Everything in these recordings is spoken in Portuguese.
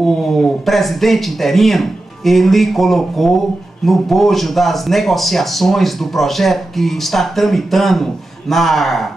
O presidente interino, ele colocou no bojo das negociações do projeto que está tramitando na,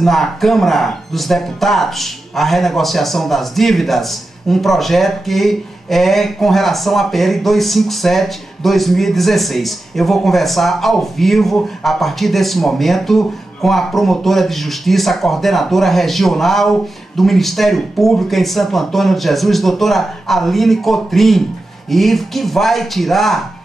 na Câmara dos Deputados, a renegociação das dívidas, um projeto que é com relação à PL 257-2016. Eu vou conversar ao vivo, a partir desse momento, com a promotora de justiça, a coordenadora regional do Ministério Público em Santo Antônio de Jesus, doutora Aline Cotrim, e que vai tirar,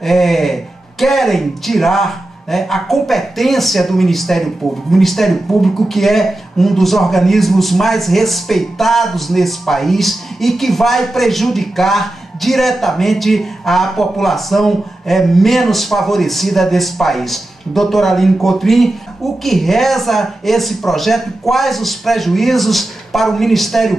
é, querem tirar né, a competência do Ministério Público. O Ministério Público, que é um dos organismos mais respeitados nesse país e que vai prejudicar diretamente a população é, menos favorecida desse país. Doutora Aline Cotrim, o que reza esse projeto, quais os prejuízos para o Ministério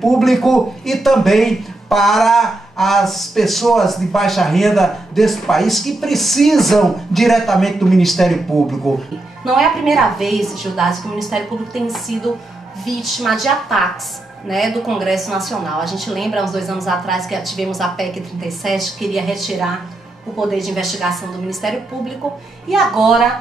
Público e também para as pessoas de baixa renda desse país que precisam diretamente do Ministério Público. Não é a primeira vez, Gildas, que o Ministério Público tem sido vítima de ataques né, do Congresso Nacional. A gente lembra, uns dois anos atrás, que tivemos a PEC 37, que queria retirar o poder de investigação do Ministério Público. E agora,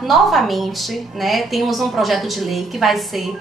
novamente, né, temos um projeto de lei que vai ser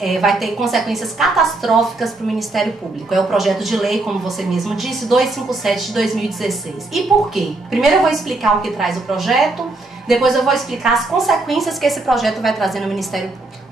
é, vai ter consequências catastróficas para o Ministério Público. É o projeto de lei, como você mesmo disse, 257 de 2016. E por quê? Primeiro eu vou explicar o que traz o projeto, depois eu vou explicar as consequências que esse projeto vai trazer no Ministério Público.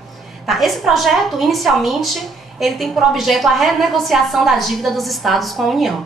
Tá? Esse projeto, inicialmente, ele tem por objeto a renegociação da dívida dos estados com a União.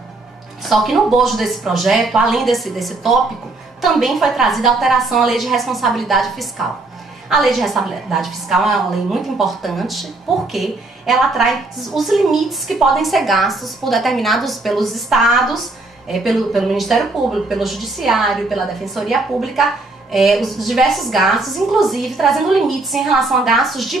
Só que no bojo desse projeto, além desse, desse tópico, também foi trazida a alteração à lei de responsabilidade fiscal. A lei de responsabilidade fiscal é uma lei muito importante porque ela traz os limites que podem ser gastos por determinados pelos estados, é, pelo, pelo Ministério Público, pelo Judiciário, pela Defensoria Pública, é, os diversos gastos, inclusive trazendo limites em relação a gastos de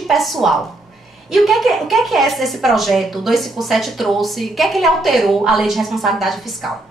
pessoal. E o que é que, o que, é que esse projeto 257 trouxe? O que é que ele alterou a lei de responsabilidade fiscal?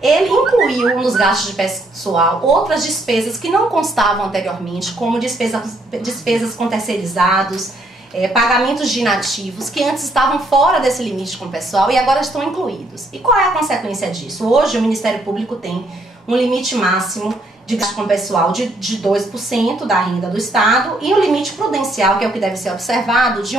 Ele incluiu nos gastos de pessoal outras despesas que não constavam anteriormente, como despesas, despesas com terceirizados, é, pagamentos de inativos, que antes estavam fora desse limite com o pessoal e agora estão incluídos. E qual é a consequência disso? Hoje o Ministério Público tem um limite máximo de gasto com pessoal de, de 2% da renda do Estado e um limite prudencial, que é o que deve ser observado, de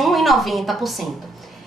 1,90%.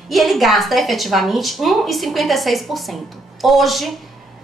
E ele gasta efetivamente 1,56%. Hoje,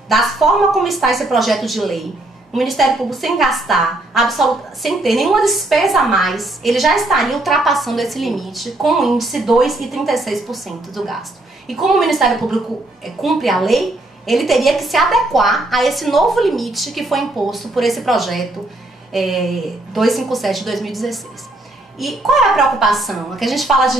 da forma como está esse projeto de lei, o Ministério Público sem gastar, absoluta, sem ter nenhuma despesa a mais, ele já estaria ultrapassando esse limite com o índice 2,36% do gasto. E como o Ministério Público é, cumpre a lei, ele teria que se adequar a esse novo limite que foi imposto por esse projeto é, 257 de 2016. E qual é a preocupação? É que a gente fala de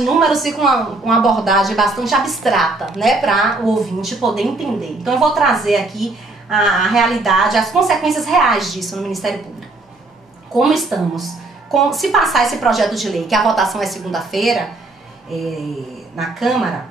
números e com uma, uma abordagem bastante abstrata, né, para o ouvinte poder entender. Então eu vou trazer aqui a, a, realidade, as consequências reais disso no Ministério Público. Como estamos? Com, se passar esse projeto de lei, que a votação é segunda-feira é, na Câmara,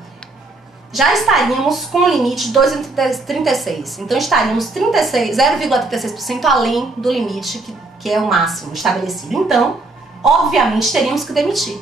já estaríamos com o limite de 2,36. Então estaríamos 0,36% além do limite que, que é o máximo estabelecido. Então, obviamente teríamos que demitir.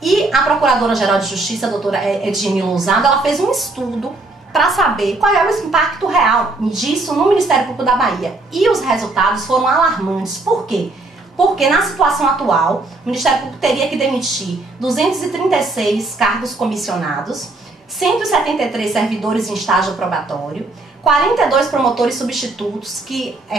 E a Procuradora-Geral de Justiça, a doutora Edine Lousada, ela fez um estudo para saber qual é o impacto real disso no Ministério Público da Bahia. E os resultados foram alarmantes. Por quê? Porque na situação atual, o Ministério Público teria que demitir 236 cargos comissionados, 173 servidores em estágio probatório, 42 promotores substitutos que é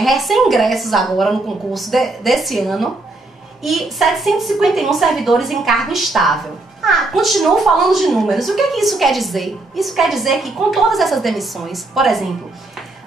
recém-ingressos agora no concurso de, desse ano, e 751 servidores em cargo estável. Ah, continuo falando de números. O que, é que isso quer dizer? Isso quer dizer que com todas essas demissões, por exemplo,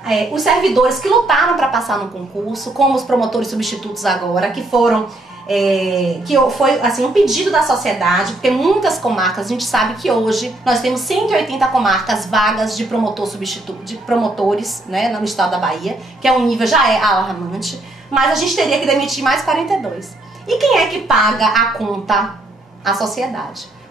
é, os servidores que lutaram para passar no concurso, como os promotores substitutos agora, que foram é, que foi assim um pedido da sociedade, porque muitas comarcas, a gente sabe que hoje nós temos 180 comarcas vagas de promotor substituto, de promotores, né, no estado da Bahia, que é um nível já é alarmante, mas a gente teria que demitir mais 42. E quem é que paga a conta? A sociedade.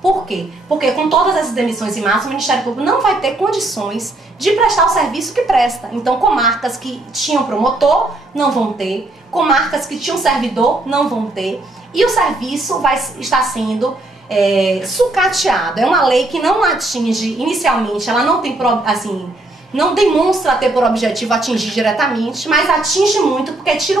Por quê? Porque com todas essas demissões em massa, o Ministério Público não vai ter condições de prestar o serviço que presta. Então, comarcas que tinham promotor não vão ter, comarcas que tinham servidor não vão ter, e o serviço vai estar sendo é, sucateado. É uma lei que não atinge inicialmente, ela não tem assim não demonstra ter por objetivo atingir diretamente, mas atinge muito porque tira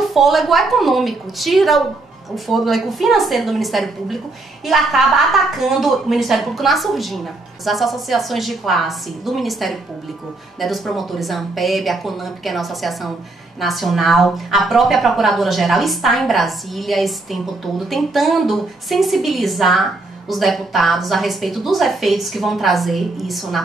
o fôlego econômico, tira o o fôlego financeiro do Ministério Público e acaba atacando o Ministério Público na surdina. As associações de classe do Ministério Público, né, dos promotores, a AMPEB, a CONAMP, que é a nossa associação nacional, a própria Procuradora-Geral está em Brasília esse tempo todo, tentando sensibilizar os deputados a respeito dos efeitos que vão trazer isso na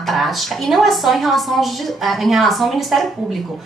prática, e não é só em relação ao, eh, em relação ao Ministério Público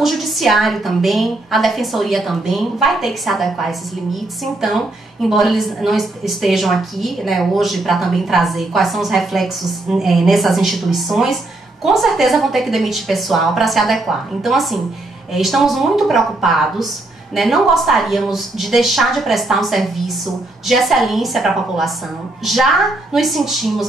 o judiciário também, a defensoria também vai ter que se adequar a esses limites. Então, embora eles não estejam aqui né, hoje para também trazer quais são os reflexos é, nessas instituições, com certeza vão ter que demitir pessoal para se adequar. Então, assim, é, estamos muito preocupados né? Não gostaríamos de deixar de prestar um serviço de excelência para a população. Já nos sentimos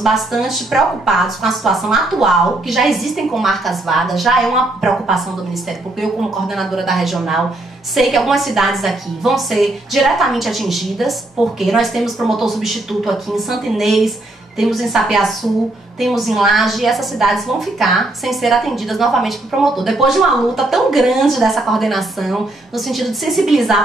bastante preocupados com a situação atual, que já existem comarcas vagas, já é uma preocupação do Ministério Público. Eu, como coordenadora da regional, sei que algumas cidades aqui vão ser diretamente atingidas, porque nós temos promotor substituto aqui em Santa Inês, temos em Sapiaçu, temos em Laje, e essas cidades vão ficar sem ser atendidas novamente pelo promotor. Depois de uma luta tão grande dessa coordenação, no sentido de sensibilizar a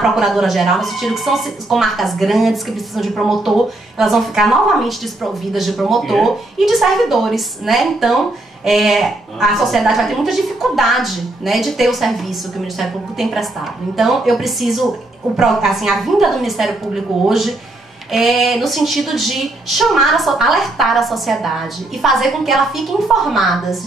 procuradora-geral, no sentido que são comarcas grandes que precisam de promotor, elas vão ficar novamente desprovidas de promotor é. e de servidores, né? Então, é, a sociedade vai ter muita dificuldade né, de ter o serviço que o Ministério Público tem prestado. Então, eu preciso, o, assim, a vinda do Ministério Público hoje é, no sentido de chamar, a, alertar a sociedade e fazer com que ela fique informadas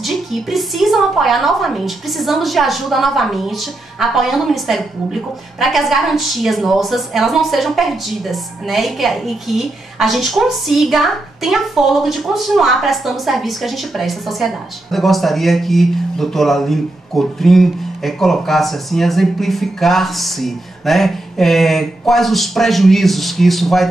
de que precisam apoiar novamente, precisamos de ajuda novamente, apoiando o Ministério Público, para que as garantias nossas elas não sejam perdidas, né? E que, e que a gente consiga, tenha fôlego de continuar prestando o serviço que a gente presta à sociedade. Eu gostaria que a doutora Aline Cotrim é, colocasse assim, exemplificasse né, é, quais os prejuízos que isso vai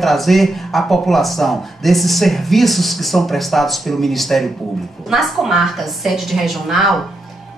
trazer à população desses serviços que são prestados pelo Ministério Público. Nas comarcas sede de regional,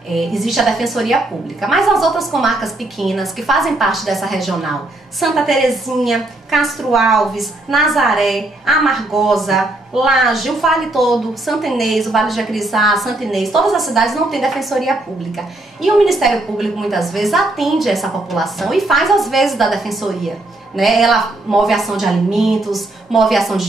é, existe a Defensoria Pública, mas as outras comarcas pequenas que fazem parte dessa regional, Santa Terezinha, Castro Alves, Nazaré, Amargosa, Laje, o Vale todo, Santa Inês, o Vale de Acriçá, Santa Inês, todas as cidades não têm Defensoria Pública. E o Ministério Público muitas vezes atende essa população e faz às vezes da Defensoria. Né? Ela move ação de alimentos, move ação de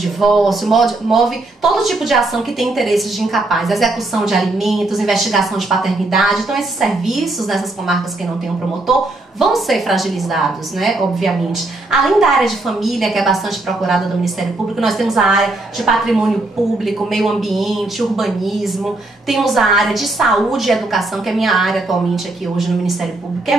divórcio, move, move todo tipo de ação que tem interesses de incapaz, execução de alimentos, investigação de paternidade. Então, esses serviços nessas comarcas que não tem um promotor vão ser fragilizados, né? Obviamente. Além da área de família, que é bastante procurada do Ministério Público, nós temos a área de patrimônio público, meio ambiente, urbanismo, temos a área de saúde e educação, que é minha área atualmente aqui hoje no Ministério Público, que é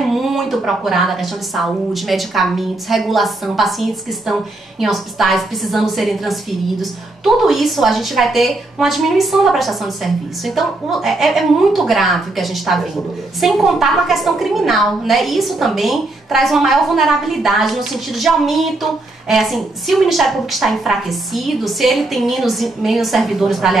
muito procurada a questão de saúde, medicamentos, regulação, pacientes que estão em hospitais precisando serem transferidos. Tudo isso a gente vai ter uma diminuição da prestação de serviço. Então, é, é muito grave o que a gente está vendo. Sem contar uma questão criminal, né? Isso também traz uma maior vulnerabilidade no sentido de aumento. É, assim, se o Ministério Público está enfraquecido, se ele tem menos, menos servidores para lhe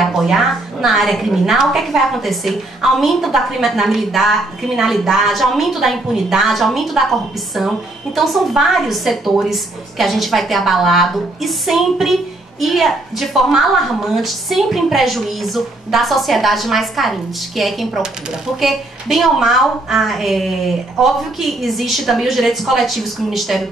apoiar na área criminal, o que é que vai acontecer? Aumento da criminalidade, criminalidade, aumento da impunidade, aumento da corrupção. Então, são vários setores que a gente vai ter abalado e sempre e de forma alarmante, sempre em prejuízo da sociedade mais carente, que é quem procura. Porque, bem ou mal, é óbvio que existe também os direitos coletivos que o Ministério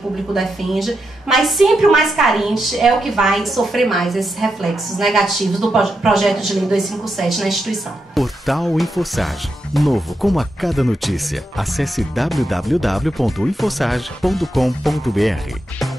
Público defende, mas sempre o mais carente é o que vai sofrer mais esses reflexos negativos do projeto de lei 257 na instituição. Portal Infosage. Novo como a cada notícia. Acesse www.infosage.com.br.